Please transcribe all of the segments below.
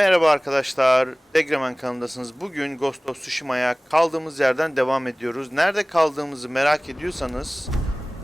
Merhaba arkadaşlar, Degraman kanalındasınız. Bugün Ghost of Tsushima'ya kaldığımız yerden devam ediyoruz. Nerede kaldığımızı merak ediyorsanız,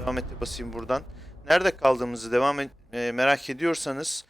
devam ete basayım buradan. Nerede kaldığımızı devam et- e, merak ediyorsanız,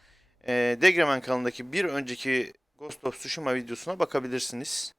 e, Degraman kanalındaki bir önceki Ghost of Tsushima videosuna bakabilirsiniz.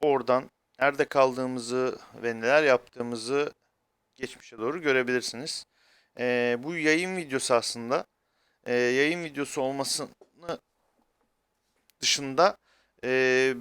Oradan nerede kaldığımızı ve neler yaptığımızı geçmişe doğru görebilirsiniz. E, bu yayın videosu aslında. E, yayın videosu olmasını dışında e,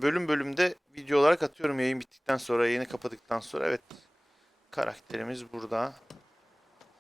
bölüm bölümde video olarak atıyorum yayın bittikten sonra, yayını kapadıktan sonra. Evet, karakterimiz burada.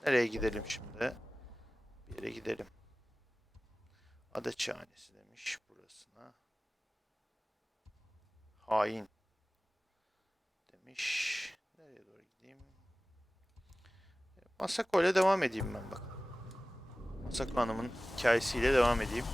Nereye gidelim şimdi? Bir yere gidelim. Adaçhanesi demiş burasına. Hain demiş. Nereye doğru gideyim? Masako ile devam edeyim ben bak. Masako Hanım'ın hikayesiyle devam edeyim.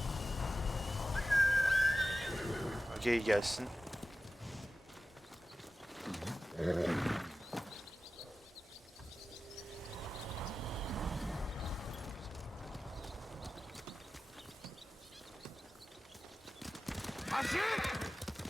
Gay gelsin.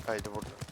Haydi burada.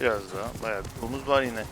Biraz daha bayağı bir yolumuz var yine.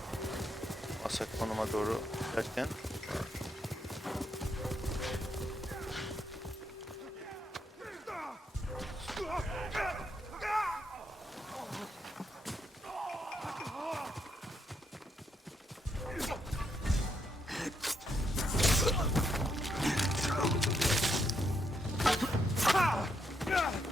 Asak konuma doğru giderken.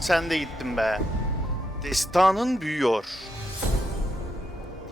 Sen de gittin be. Destanın büyüyor.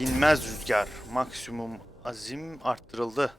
İnmez rüzgar. Maksimum azim arttırıldı.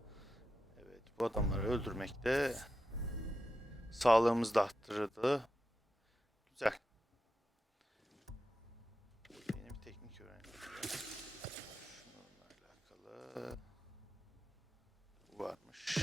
Evet bu adamları öldürmekte sağlığımız da arttırıldı. Güzel. Yeni bir teknik öğrendim. Şununla alakalı. Bu varmış.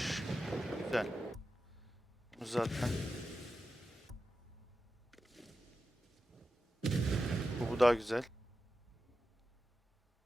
Güzel. Bu zaten Bu, bu daha güzel.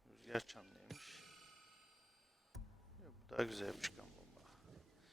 Rüzgar çamlıymış. Bu daha güzel yapışkan bomba.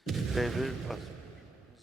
B1 az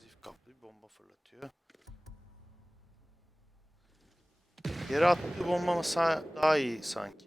zif kaplı bir bomba fırlatıyor. Yere attığı bomba daha iyi sanki.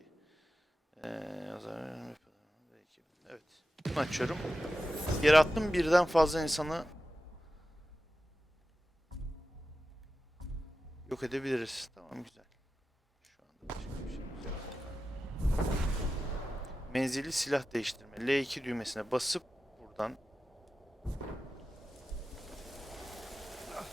Ee. Evet. Bunu açıyorum. Yere attım birden fazla insanı yok edebiliriz. Tamam güzel. Şu anda başka bir şeyimiz yok. Menzilli silah değiştirme. L2 düğmesine basıp buradan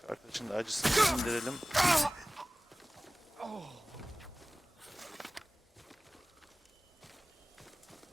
Şu arkadaşın da acısını indirelim.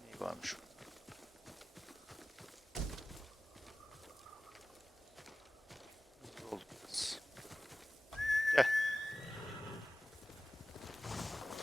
İyi varmış. Hızlı olduk biraz. Gel.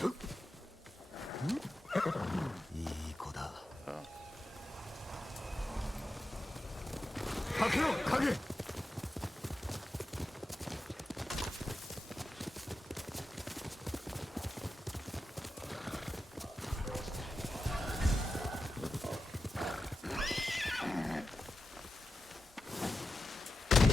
Şunu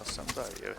alsam daha iyi evet.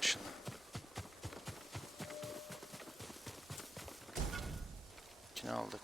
Şunu. aldık.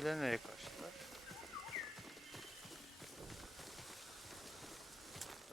Diğerleri nereye kaçtılar?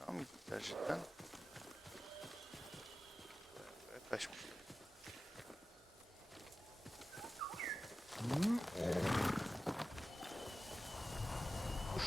Tamam gittiler cidden. Buraya kaçmışlar. Kuş.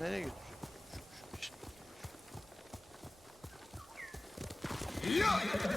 Nereye götürecek? Şu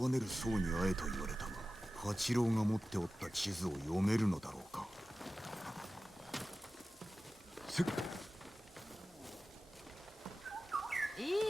束ねる僧に会えと言われたが八郎が持っておった地図を読めるのだろうか。せい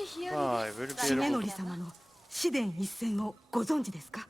い日和 Vay böyle bir です yere 重.則様の紫伝一戦をご存知ですか？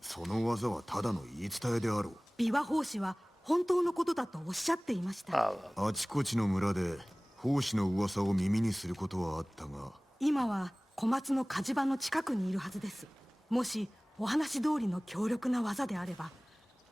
その技はただの言い伝えであろう。琵琶法師は本当のことだとおっしゃっていました.あちこちの村で法師の噂を耳にすることはあったが。今は小松の火事場の近くにいるはずですもしお話通りの強力な技であれば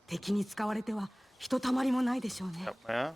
敵に使われてはひとたまりもないでしょうね Yapma ya.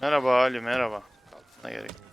Merhaba Ali merhaba. Kalkına gerek yok.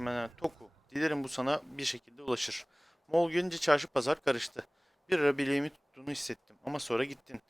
menen Toku. Dilerim bu sana bir şekilde ulaşır. Moğol gelince çarşı pazar karıştı. Bir ara bileğimi tuttuğunu hissettim ama sonra gittin.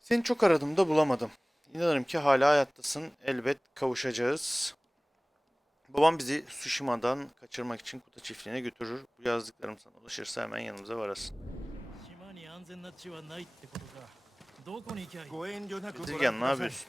Seni çok aradım da bulamadım. İnanırım ki hala hayattasın. Elbet kavuşacağız. Babam bizi Tsushima'dan kaçırmak için Kuta çiftliğine götürür. Bu yazdıklarım sana ulaşırsa hemen yanımıza varasın. 島に安全な地はないってことかどこに行きゃいいご遠慮なくご Bezirgen 覧 ne くださ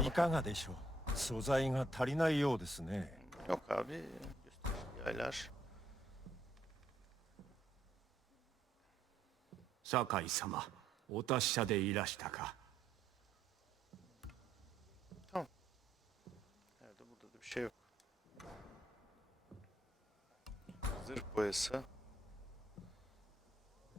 yapıyorsun? いいかがでしょう素材が足りないようですね Yok abi. Gösterici yaylar. 酒井様 お達者でいらしたか Nerede? Burada da bir şey yok. Zırh boyası.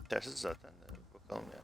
Yetersiz zaten. de. Bakalım yani.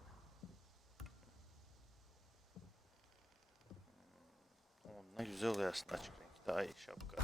Hmm, Onunla güzel oluyor aslında açık renk. Daha iyi şapka.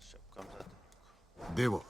Şapkam zaten yok. では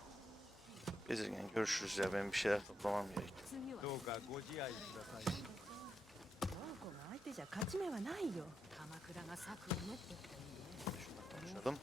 Bezirgen görüşürüz ya. Benim bir şeyler toplamam gerek. 次はどうかご自愛くださいこの子が相手じゃ勝ち目はないよ鎌倉が策を練って.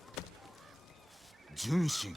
純真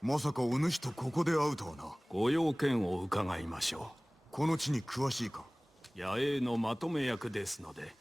まさかお主とここで会うとはなご用件を伺いましょこの地に詳しいかう野営のまとめ役ですので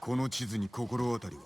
この地図に心当たりは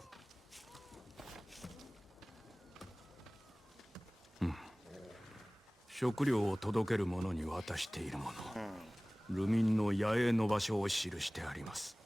食料を届ける者に渡しているもの、ルミンの野営の場所を記してあります。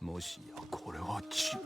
もしやこれは地。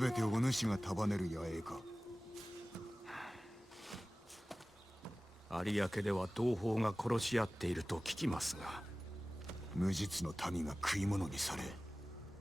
全てお主が束ねる野営か。有明では同胞が殺し合っていると聞きますが。無実の民が食い物にされ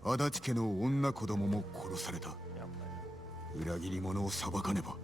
足立家の女子供も殺された.裏切り者を裁かねば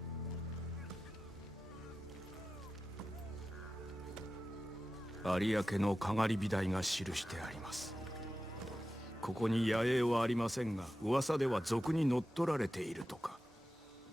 有明のかがり火台が記してあります。ここに野営はありませんが噂では賊に乗っ取られているとか。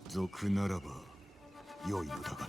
賊ならば良いのだが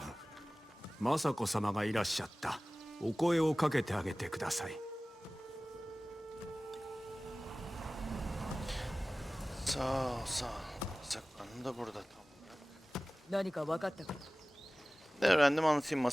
な。雅子様がいらっしゃった。お声をかけてあげてください。Sağ ol sağ ol. Saklanım da burada tam olarak. 何か分かったか？だかラマシンま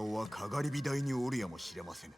オはか火台におるやもしれません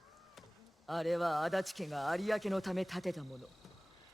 あれは足立家が有明のため建てたもの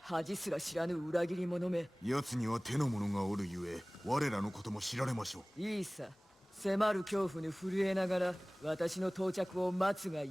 恥すら知らぬ裏切り者め奴には手の者がおるゆえ我らのことも知られましょういさ迫る恐怖に震えながら私の到着を待つがいい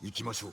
行きましょう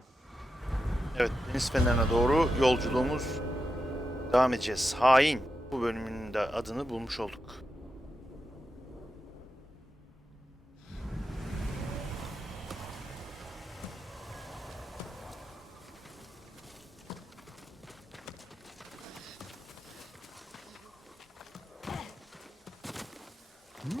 Gel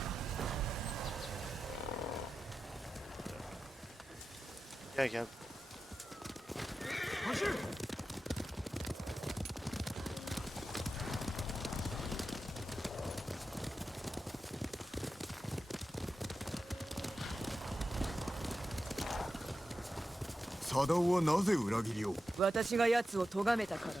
佐田をなぜ裏切りを？私が奴を咎めたからだ。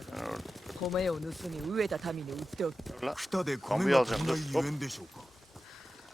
米を盗み飢えた民に売っておく La. 蓋で米が足りないゆえんでしょうか。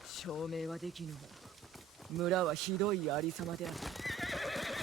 証明はできぬが村はひどいありさまである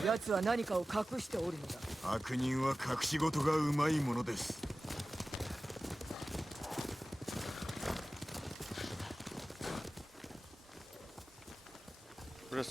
奴は何かを隠しておるのだ。悪人は隠し事がうまいものです?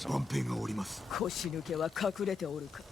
万兵がおります。腰抜けは隠れておるか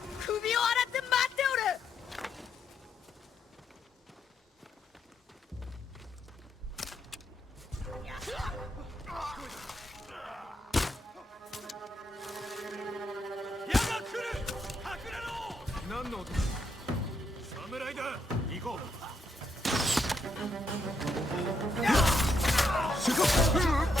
出発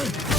Woo!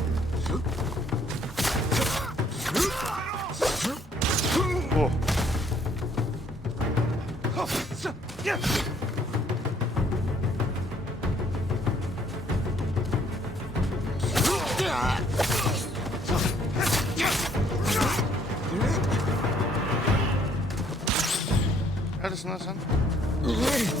Neredesin lan sen?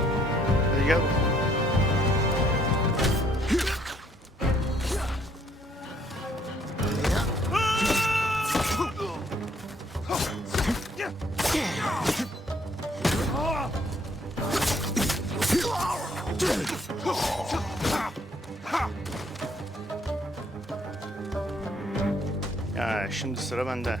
Ya şimdi sıra bende.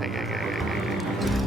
Gel gel gel gel gel.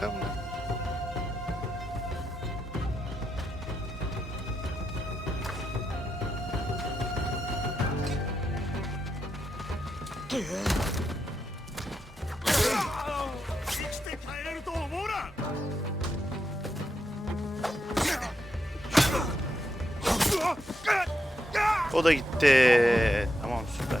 O da gitti. Tamam süper.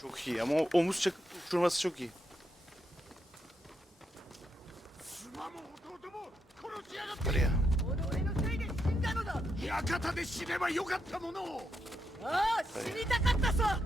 Çok iyi ama omuz çakıp uçurması çok iyi. 死ねばよかったものをああ死にたかったさ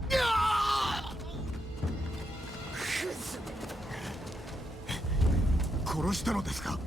殺したのですか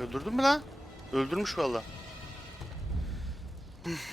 ？Öldürdün mü lan? Öldürmüş valla.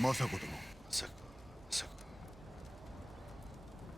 政子殿 Sak. Sak.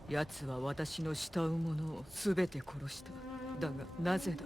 奴は私の慕う者を全て殺しただがなぜだ？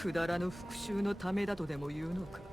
くだらぬ復讐のためだとでも言うのか？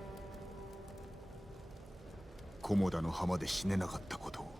菰田の浜で死ねなかったことを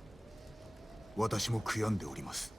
私も悔やんでおります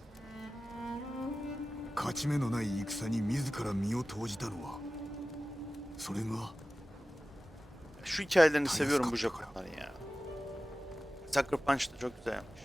勝ち目のない戦に自ら身を投じたのはそれが Şu hikayelerini seviyorum bu Japonların ya. Sucker Punch da çok güzel yapmış.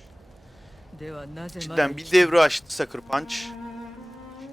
ではなぜまだ Cidden 生 bir devri açtı Sucker Punch.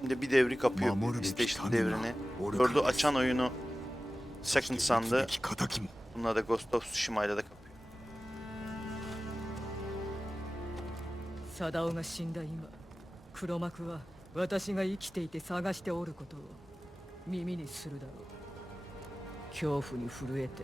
Şimdi bir devri kapıyor. PlayStation devrini. Dördü açan oyunu Second 生 sandı. きべき仇も Bununla da Ghost of Tsushima'yla da kapıyor. 貞夫が死んだ今黒幕は私が生きていて探しておることを耳にするだろう。恐怖に震えて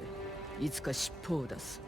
いつか尻尾を出す。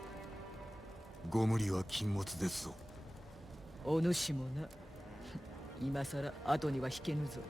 ご無理は禁物ですぞ。お主もな。今さら後には引けぬぞ。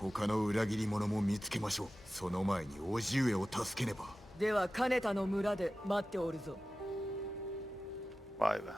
他の裏切り者も見つけましょう。その前に叔父上を助けねば。では金田の村で待っておるぞ Vay be.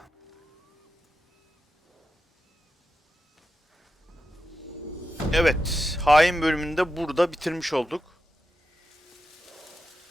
Evet, hain bölümünde burada bitirmiş olduk.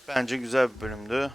Bence güzel bir bölümdü.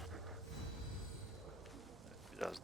Biraz.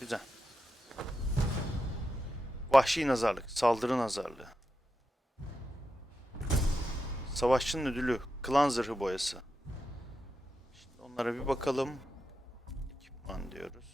Güzel. Vahşi nazarlık, saldırı nazarlığı. Savaşçının ödülü, klan zırhı boyası. Şimdi onlara bir bakalım. Ekipman diyoruz.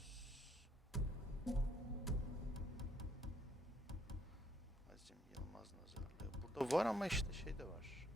Azim Yılmaz nazarlığı. Burada var ama işte şey de var.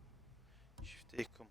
Çifte yıkım.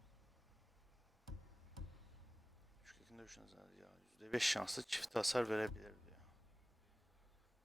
Üç nazar ya. %5 şanslı çift hasar verebilir diyor.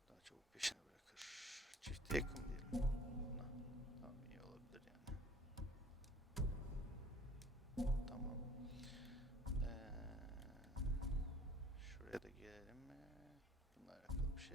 Daha çabuk peşini bırakır. Çifte yıkım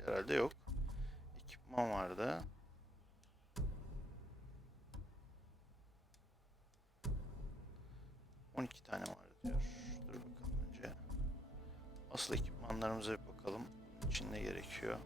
herhalde yok. Ekipman vardı. On iki tane var diyor. Dur bakalım önce. Asıl ekipmanlarımıza bir bakalım. Bunun için ne gerekiyor?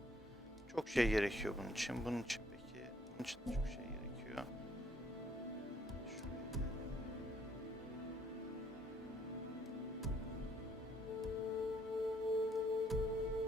Çok şey gerekiyor bunun için. Bunun için peki. Bunun için çok şey gerekiyor.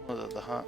Şuraya da daha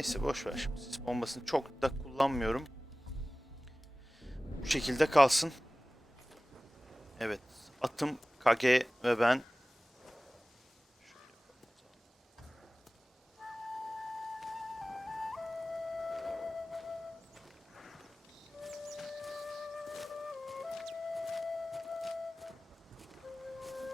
Neyse boş ver şimdi sis bombasını çok da kullanmıyorum. Bu şekilde kalsın. Evet. Atım Kage ve ben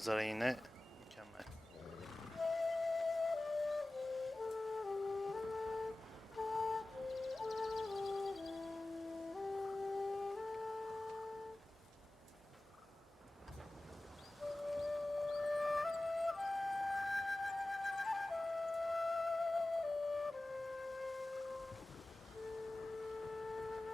Nazareyni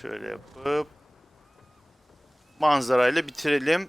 Şöyle yapıp manzarayla bitirelim.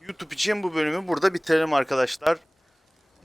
YouTube için bu bölümü burada bitirelim arkadaşlar.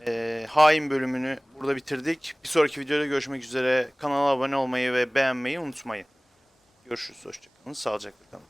Ee, hain bölümünü burada bitirdik. Bir sonraki videoda görüşmek üzere. Kanala abone olmayı ve beğenmeyi unutmayın. Görüşürüz. Hoşçakalın. Sağlıcakla kalın.